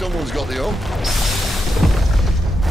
someone's got the ump.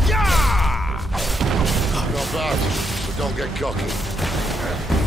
Yeah! Not bad, but don't get cocky.